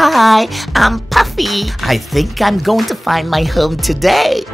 Hi, I'm Puffy. I think I'm going to find my home today.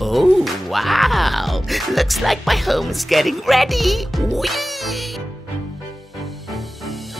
Oh, wow. Looks like my home is getting ready. Whee!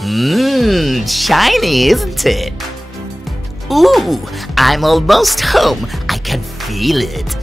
Mmm, shiny, isn't it? Ooh, I'm almost home. I can feel it.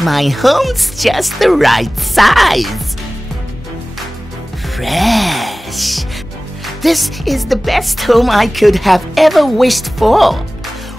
My home's just the right size. Fresh. This is the best home I could have ever wished for.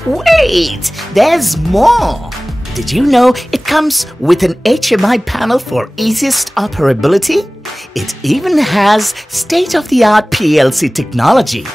Wait, there's more. Did you know it comes with an HMI panel for easiest operability? It even has state-of-the-art PLC technology.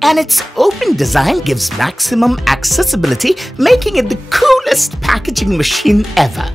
And its open design gives maximum accessibility, making it the coolest packaging machine ever.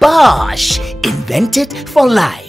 Bosch, invented for life.